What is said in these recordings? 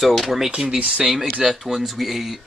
So we're making these same exact ones we ate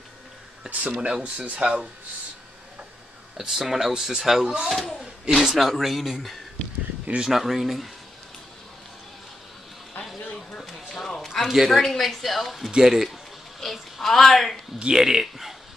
at someone else's house. At someone else's house. Oh, It is not raining. It is not raining. I really hurt my toe. I'm Get it. hurting myself. Get it. It's hard. Get it.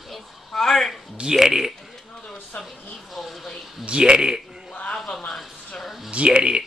It's hard. Get it. I didn't know there was some evil, like, Get it. lava monster. Get it.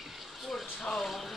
Poor toad.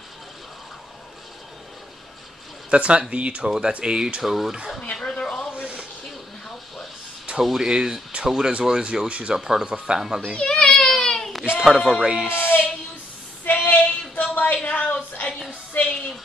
That's not the toad, that's a toad. Doesn't they're all really cute and helpless. Toad is Toad as well as Yoshi's are part of a family. Yay! It's part of a race. Yay, You saved the lighthouse and you saved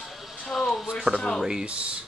Toad. Where's Part of a race.